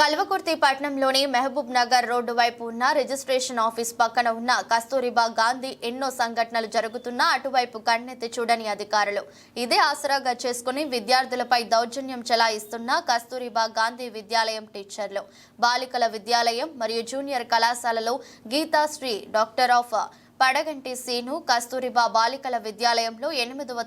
కల్వకుర్తి పట్టణంలోని మహబూబ్ నగర్ రోడ్డు వైపు ఉన్న రిజిస్ట్రేషన్ ఆఫీస్ పక్కన ఉన్న కస్తూరిబా గాంధీ ఎన్నో సంఘటనలు జరుగుతున్నా అటువైపు కన్నెత్తి చూడని అధికారులు. ఇదే ఆసరాగా చేసుకుని విద్యార్థులపై దౌర్జన్యం చెలాయిస్తున్న కస్తూరిబా గాంధీ విద్యాలయం టీచర్లు. బాలికల విద్యాలయం మరియు జూనియర్ కళాశాలలో గీతాశ్రీ డాక్టర్ ఆఫ్ పడగంటి సీను కస్తూరిబా బాలికల విద్యాలయంలో ఎనిమిదవ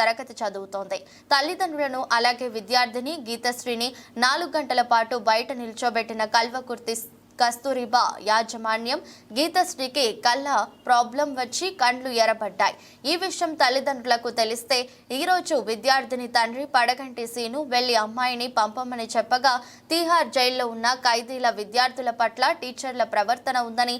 తరగతి చదువుతోంది. తల్లిదండ్రులను అలాగే విద్యార్థిని గీతశ్రీని నాలుగు గంటల పాటు బయట నిల్చోబెట్టిన కల్వకుర్తి కస్తూరిబా యాజమాన్యం గీతశ్రీకి కళ్ళ ప్రాబ్లం వచ్చి కండ్లు ఎర్రబడ్డాయి. ఈ విషయం తల్లిదండ్రులకు తెలిస్తే ఈరోజు విద్యార్థిని తండ్రి పడగంటి సీను వెళ్ళి అమ్మాయిని పంపమని చెప్పగా తీహార్ జైల్లో ఉన్న ఖైదీల విద్యార్థుల పట్ల టీచర్ల ప్రవర్తన ఉందని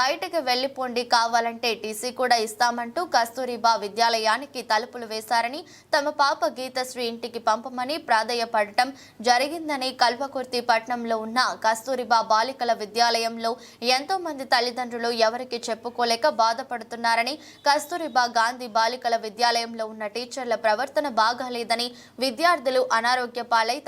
బయటకు వెళ్ళిపోండి కావాలంటే టీసీ కూడా ఇస్తామంటూ కస్తూరిబా విద్యాలయానికి తలుపులు వేశారని తమ పాప గీతశ్రీ ఇంటికి పంపమని ప్రాధేయపడటం జరిగిందని కల్వకుర్తి పట్నంలో ఉన్న కస్తూరిబా బాలికల విద్యాలయంలో ఎంతో మంది తల్లిదండ్రులు ఎవరికి చెప్పుకోలేక బాధపడుతున్నారని కస్తూరిబా గాంధీ బాలికల విద్యాలయంలో ఉన్న టీచర్ల ప్రవర్తన బాగాలేదని విద్యార్థులు అనారోగ్య పాలై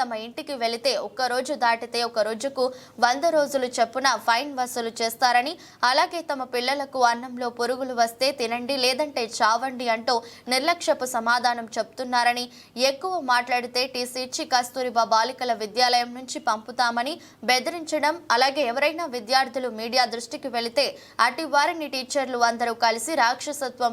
తమ ఇంటికి వెళితే ఒక్క రోజు దాటితే ఒక రోజుకు వంద రోజులు చెప్పున ఫైన్ వసూలు చేస్తారని అలాగే తమ పిల్లలకు అన్నంలో పురుగులు వస్తే తినండి లేదంటే చావండి అంటూ నిర్లక్ష్యపు సమాధానం చెప్తున్నారని ఎక్కువ మాట్లాడితే టీసీ ఇచ్చి కస్తూరిబా బాలికల విద్యాలయం నుంచి పంపుతామని బెదిరించడం అలాగే ఎవరైనా విద్యార్థులు మీడియా దృష్టికి వెళితే అటు వారిని టీచర్లు అందరూ కలిసి రాక్షసత్వం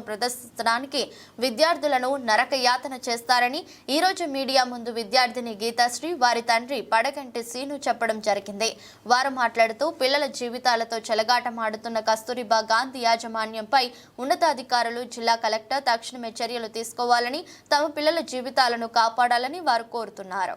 ప్రదర్శించడానికి విద్యార్థులను నరక యాతన చేస్తారని ఈ రోజు మీడియా ముందు విద్యార్థిని గీతాశ్రీ వారి తండ్రి పడగంటి సీను చెప్పడం జరిగింది. వారు మాట్లాడుతూ పిల్లల జీవితాలతో చెలగాటమాడుతున్న కస్తూరిబా గాంధీ యాజమాన్యంపై ఉన్నతాధికారులు జిల్లా కలెక్టర్ తక్షణమే చర్యలు తీసుకోవాలని తమ పిల్లల జీవితాలను కాపాడాలని వారు కోరుతున్నారు.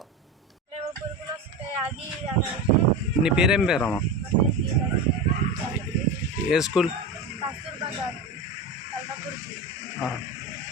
నీ పేరేం పేరమ్మా ఏ స్కూల్?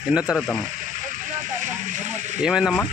ఎన్నో తరగతి అమ్మా ఏమైందమ్మా?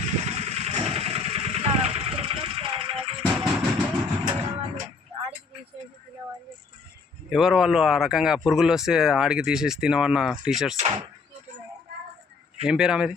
ఎవరు వాళ్ళు ఆ రకంగా పురుగులు వస్తే ఆడికి తీసేసి తినవన్న టీచర్స్? మీద ఏం పేరు మేడం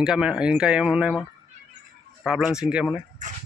ఇంకా ఇంకా ఏమున్నాయమ్మా? ప్రాబ్లమ్స్ ఇంకేమున్నాయి? ఇంకేం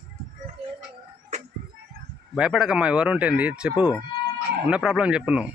భయపడకమ్మా ఎవరు ఉంటుంది చెప్పు. ఉన్న ప్రాబ్లం చెప్పు నువ్వు.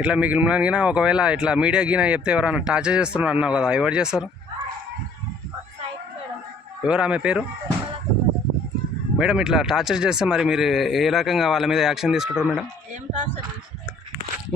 ఇట్లా మీకు గిన ఒకవేళ ఇట్లా మీడియా గినా చెప్తే ఎవరైనా టార్చర్ చేస్తున్నారు అన్నావు కదా ఎవరు చేస్తారు? ఎవరు ఆమె పేరు? మేడం ఇట్లా టార్చర్ చేస్తే మరి మీరు ఏ రకంగా వాళ్ళ మీద యాక్షన్ తీసుకుంటారు మేడం?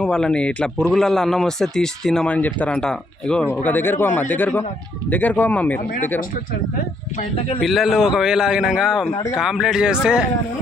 వాళ్ళని ఇట్లా పురుగులల్లో అన్నం వస్తే తీసి తిన్నామని చెప్తారంట. ఇగో ఒక దగ్గరకు అమ్మ దగ్గరకు దగ్గరకు అమ్మ మీరు దగ్గర. పిల్లలు ఒకవేళ ఆగినాక కాంప్లైంట్ చేస్తే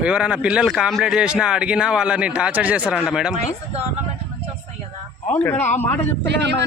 ఎవరైనా పిల్లలు కాంప్లైంట్ చేసినా అడిగినా వాళ్ళని టార్చర్ చేస్తారంట మేడం. గవర్నమెంట్ నుంచి వస్తాయి కదా. అవును మేడం ఆ మాట చెప్తలే మా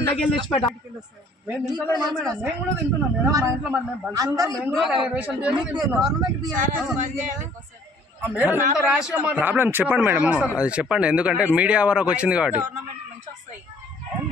ప్రాబ్లం చెప్పండి. మేడం. అది చెప్పండి. ఎందుకంటే మీడియా వరకు వచ్చింది కాబట్టి.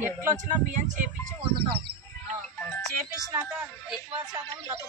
ఎట్లా వచ్చినా బియ్యం చేపించి వండుతాం. చేపించినాక ఎక్కువ శాతం లక్క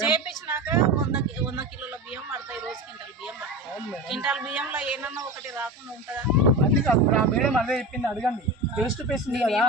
చేపించినాక వంద వంద కిలోల బియ్యం పడతాయి రోజు క్వింటాల్ బియ్యం పడతాయి. క్వింటాల్ బియ్యంలో ఏమన్నా ఒకటి రాకుండా ఉంటుందా? అది కాదు. మేడం. ఆ మేడం అదే చెప్పింది. అడగండి. ఫేస్ టు ఫేస్ ఉంది కదా.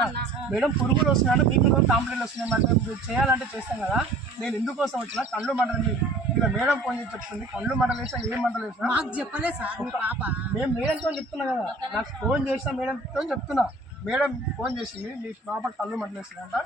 మేడం పురుగులు వస్తున్నాడు మీకు కూడా కాంప్లైంట్ వస్తున్నాయి? మరి చేయాలంటే చేస్తాం కదా. నేను ఎందుకోసం వచ్చినా? కళ్ళు మంటలు ఇలా మేడం ఫోన్ చేసి చెప్తుంది. కళ్ళు మంటలు వేసా ఏం మంటలు వేసా మాకు చెప్పలే సార్ మీ పాప. మేము మేడంతో చెప్తున్నా కదా. నాకు ఫోన్ చేసిన మేడంతో చెప్తున్నా. మేడం ఫోన్ చేసింది నీ పాప కళ్ళు మంటలేస్తుందంట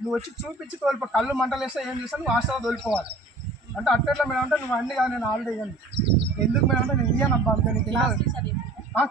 నువ్వు వచ్చి చూపించి తోలిపో కళ్ళు మంటలేస్తే ఏం చేస్తావు నువ్వు హాస్టల్లో తోలిపోవాలి అంటే అట్లా మేడం అంటే నువ్వు అన్ని కాదు నేను ఆల్రెడీ ఇవ్వను ఎందుకు మేడం అంటే నేను ఇయ్యాను అబ్బా అంతే నీకు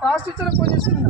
క్లాస్ టీచర్ ఫోన్ చేసింది.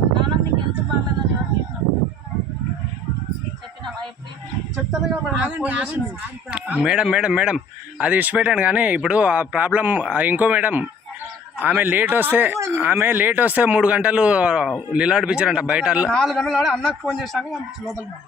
మేడం మేడం మేడం మేడం అది ఇచ్చిపెట్టాను కానీ ఇప్పుడు ఆ ప్రాబ్లం ఇంకో మేడం ఆమె లేట్ వస్తే ఆమె లేట్ వస్తే మూడు గంటలు నిలబడిపించారంట బయట నాలుగు గంటలు ఆడి అన్నకు ఫోన్ చేశాక లోపలికి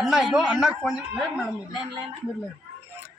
అన్న అన్నకు ఫోన్ మేడం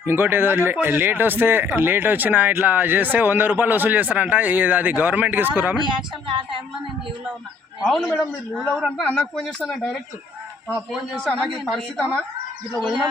ఇంకోటి ఏదో లేట్ వస్తే లేట్ వచ్చినా ఇట్లా చేస్తే వంద రూపాయలు వసూలు చేస్తారంట ఇది అది గవర్నమెంట్కి ఉన్నా. అవును మేడం మీరు లీవ్ అన్నకు ఫోన్ చేస్తాను డైరెక్ట్. ఫోన్ చేసి అన్నకి పరిస్థితి అన్న? ఇట్లా పోయినా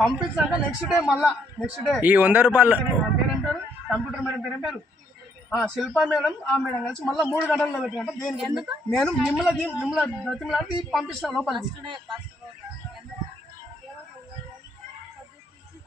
పంపించాక నెక్స్ట్ డే మళ్ళా నెక్స్ట్ డే ఈ వంద రూపాయలు పేరేం? పేరు? కంప్యూటర్ మేడం పేరేం పేరు? ఆ శిల్ప మేడం ఆ మేడం కలిసి మళ్ళీ మూడు గంటల్లో పెట్టినట్ట దేనికి? నేను మిమ్మల్ని మిమ్మల్ని బ్రతిమలాడి పంపిస్తాను లోపలికి.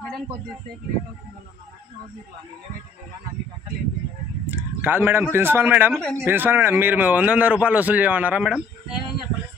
మేడం కొద్దిసేపు లేట్ అవుతుంది రోజు అన్ని గంటలు ఏం తినలేదు కాదు madam principal madam principal madam మీరు వంద వంద రూపాయలు వసూలు చేయమన్నారా మేడం?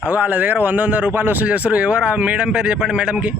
అవి వాళ్ళ దగ్గర వంద వంద రూపాయలు వసూలు చేస్తారు ఎవరు ఆ మేడం పేరు చెప్పండి మేడంకి?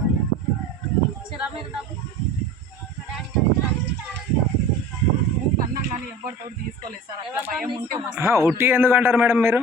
ఉట్టి ఎందుకు అంటారు మేడం మీరు?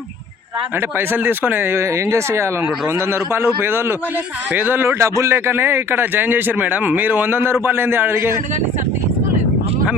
అంటే పైసలు తీసుకొని ఏం చేసి చేయాలనుకుంటారు వంద వంద రూపాయలు పేదోళ్ళు పేదోళ్ళు డబ్బులు లేకనే ఇక్కడ జాయిన్ చేశారు మేడం. మీరు వంద వంద రూపాయలు ఏంది అడిగేది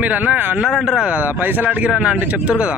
మీరు అన్న అన్నారంటారా కదా? పైసలు అడిగిరా అంటే చెప్తారు కదా.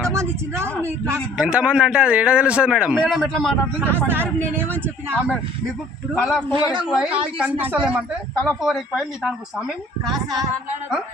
ఎంతమంది అంటే అది ఏడా తెలుస్తుంది మేడం? ఎట్లా పవర్ ఎక్కువ కనిపిస్తలేమంటే మీకు మేము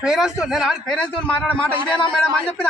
పేరెంట్స్తో నేను పేరెంట్స్తో మాట్లాడే మాట ఇదేనా మేడం అని చెప్పిన?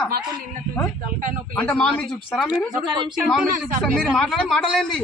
అంటే మా మీద చూపిస్తారా మీరు? మా మీద చూపిస్తారా? మీరు మాట్లాడే మాటలేంది.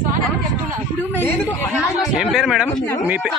సార్ అని చెప్తున్నా ఇప్పుడు దేనికి అన్యాయంగా ఏం పేరు మేడం? మీ పే-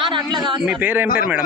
మీ పేరు ఏం పేరు మేడం?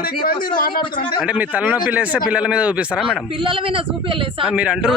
అంటే మీ తలనొప్పి లేస్తే పిల్లల మీద చూపిస్తారా మేడం? పిల్లల మీద చూపించలేదు మీరు అంటారు